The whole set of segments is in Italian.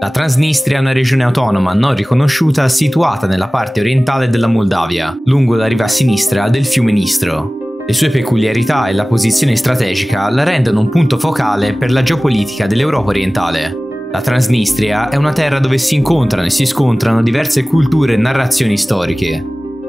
La Transnistria è una regione autonoma non riconosciuta situata nella parte orientale della Moldavia, lungo la riva sinistra del fiume Nistro. Le sue peculiarità e la posizione strategica la rendono un punto focale per la geopolitica dell'Europa orientale. La Transnistria è una terra dove si incontrano e si scontrano diverse culture e narrazioni storiche.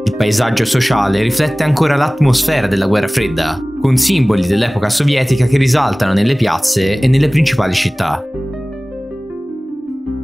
Il paesaggio sociale riflette ancora l'atmosfera della guerra fredda, con simboli dell'epoca sovietica che risaltano nelle piazze e nelle principali città.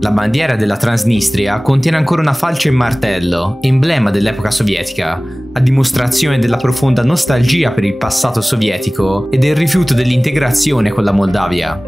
La bandiera della Transnistria contiene ancora una falce e martello, emblema dell'epoca sovietica, a dimostrazione della profonda nostalgia per il passato sovietico e del rifiuto dell'integrazione con la Moldavia.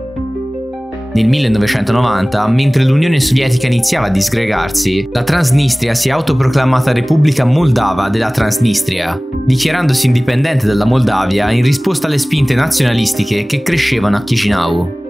Nel 1990, mentre l'Unione Sovietica iniziava a disgregarsi, la Transnistria si è autoproclamata Repubblica Moldava della Transnistria, dichiarandosi indipendente dalla Moldavia in risposta alle spinte nazionalistiche che crescevano a Chisinau.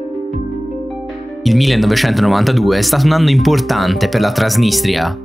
Il 1992 è stato un anno importante per la Transnistria.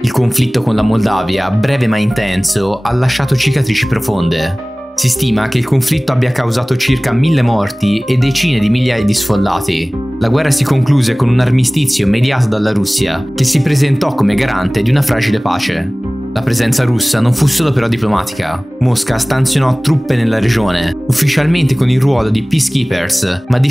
Il conflitto con la Moldavia, breve ma intenso, ha lasciato cicatrici profonde. Si stima che il conflitto abbia causato circa mille morti e decine di migliaia di sfollati. La guerra si concluse con un armistizio mediato dalla Russia, che si presentò come garante di una fragile pace. La presenza russa non fu solo però diplomatica. Mosca stanzionò truppe nella regione, ufficialmente con il ruolo di peacekeepers, ma di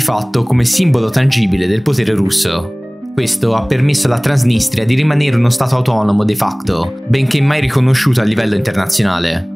fatto come simbolo tangibile del potere russo. Questo ha permesso alla Transnistria di rimanere uno stato autonomo de facto, benché mai riconosciuto a livello internazionale.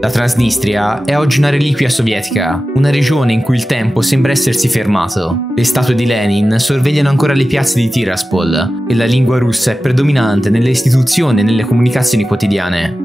La Transnistria è oggi una reliquia sovietica, una regione in cui il tempo sembra essersi fermato. Le statue di Lenin sorvegliano ancora le piazze di Tiraspol e la lingua russa è predominante nelle istituzioni e nelle comunicazioni quotidiane.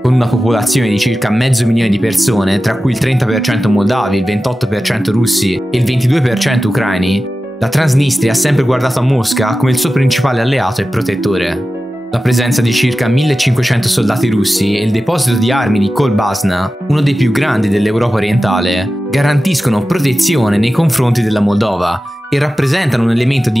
Con una popolazione di circa mezzo milione di persone, tra cui il 30% moldavi, il 28% russi e il 22% ucraini, la Transnistria ha sempre guardato a Mosca come il suo principale alleato e protettore. La presenza di circa 1500 soldati russi e il deposito di armi di Kolbasna, uno dei più grandi dell'Europa orientale, garantiscono protezione nei confronti della Moldova e rappresentano un elemento di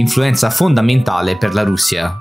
influenza fondamentale per la Russia.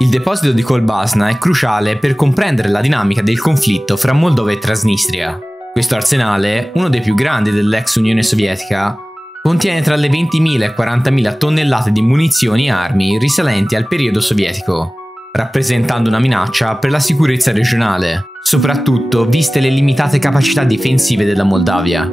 Il deposito di Kolbasna è cruciale per comprendere la dinamica del conflitto fra Moldova e Transnistria. Questo arsenale, uno dei più grandi dell'ex Unione Sovietica, contiene tra le 20.000 e 40.000 tonnellate di munizioni e armi risalenti al periodo sovietico rappresentando una minaccia per la sicurezza regionale, soprattutto viste le limitate capacità difensive della Moldavia.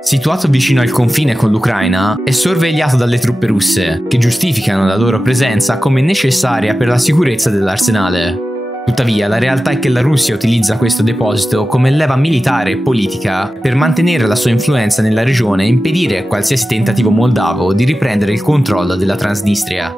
Situato vicino al confine con l'Ucraina, è sorvegliato dalle truppe russe, che giustificano la loro presenza come necessaria per la sicurezza dell'arsenale. Tuttavia, la realtà è che la Russia utilizza questo deposito come leva militare e politica per mantenere la sua influenza nella regione e impedire qualsiasi tentativo moldavo di riprendere il controllo della Transnistria.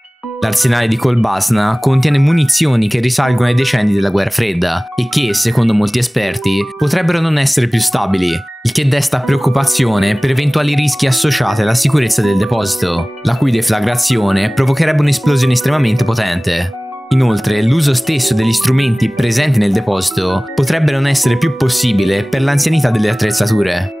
L'arsenale di Kolbasna contiene munizioni che risalgono ai decenni della guerra fredda e che, secondo molti esperti, potrebbero non essere più stabili, il che desta preoccupazione per eventuali rischi associati alla sicurezza del deposito, la cui deflagrazione provocherebbe un'esplosione estremamente potente. Inoltre, l'uso stesso degli strumenti presenti nel deposito potrebbe non essere più possibile per l'anzianità delle attrezzature.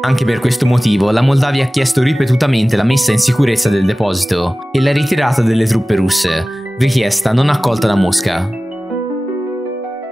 Anche per questo motivo la Moldavia ha chiesto ripetutamente la messa in sicurezza del deposito e la ritirata delle truppe russe, richiesta non accolta da Mosca.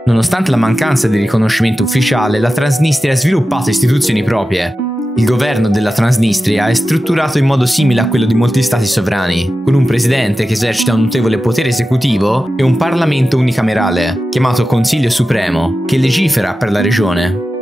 Nonostante la mancanza di riconoscimento ufficiale, la Transnistria ha sviluppato istituzioni proprie. Il governo della Transnistria è strutturato in modo simile a quello di molti stati sovrani, con un presidente che esercita un notevole potere esecutivo e un Parlamento unicamerale, chiamato Consiglio Supremo, che legifera per la regione.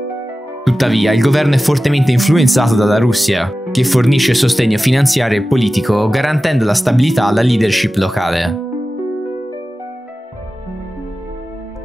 Tuttavia, il governo è fortemente influenzato dalla Russia, che fornisce sostegno finanziario e politico garantendo la stabilità alla leadership locale.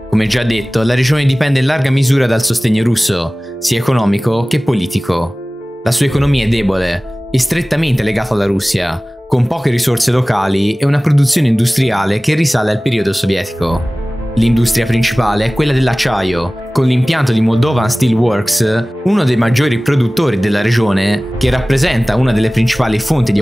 Come già detto, la regione dipende in larga misura dal sostegno russo, sia economico che politico. La sua economia è debole e strettamente legata alla Russia, con poche risorse locali e una produzione industriale che risale al periodo sovietico. L'industria principale è quella dell'acciaio, con l'impianto di Moldovan Steel Works, uno dei maggiori produttori della regione, che rappresenta una delle principali fonti di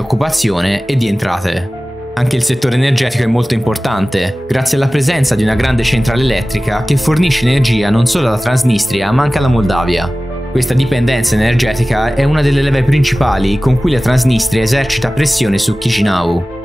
occupazione e di entrate. Anche il settore energetico è molto importante, grazie alla presenza di una grande centrale elettrica che fornisce energia non solo alla Transnistria ma anche alla Moldavia. Questa dipendenza energetica è una delle leve principali con cui la Transnistria esercita pressione su Chisinau.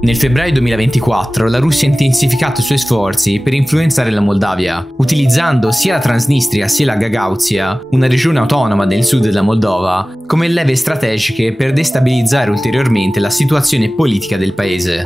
Nel febbraio 2024 la Russia ha intensificato i suoi sforzi per influenzare la Moldavia, utilizzando sia la Transnistria sia la Gagauzia, una regione autonoma nel sud della Moldova, come leve strategiche per destabilizzare ulteriormente la situazione politica del paese.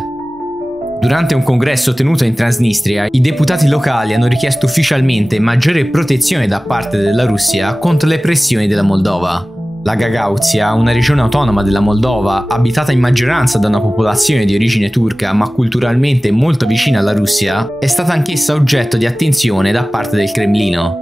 Durante un congresso tenuto in Transnistria, i deputati locali hanno richiesto ufficialmente maggiore protezione da parte della Russia contro le pressioni della Moldova. La Gagauzia, una regione autonoma della Moldova, abitata in maggioranza da una popolazione di origine turca ma culturalmente molto vicina alla Russia, è stata anch'essa oggetto di attenzione da parte del Cremlino.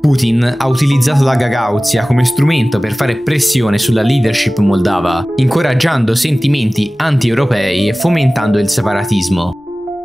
Putin ha utilizzato la Gagauzia come strumento per fare pressione sulla leadership moldava, incoraggiando sentimenti anti-europei e fomentando il separatismo.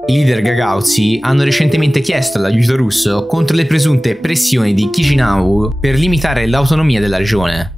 I leader gagauzi hanno recentemente chiesto l'aiuto russo contro le presunte pressioni di Chisinau per limitare l'autonomia della regione.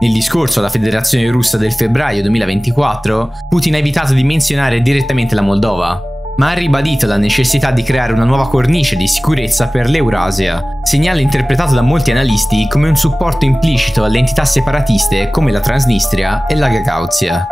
Nel discorso alla Federazione russa del febbraio 2024, Putin ha evitato di menzionare direttamente la Moldova, ma ha ribadito la necessità di creare una nuova cornice di sicurezza per l'Eurasia, segnale interpretato da molti analisti come un supporto implicito alle entità separatiste come la Transnistria e la Gagauzia.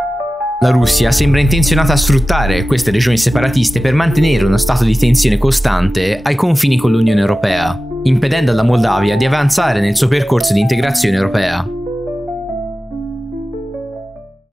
La Russia sembra intenzionata a sfruttare queste regioni separatiste per mantenere uno stato di tensione costante ai confini con l'Unione Europea, impedendo alla Moldavia di avanzare nel suo percorso di integrazione europea.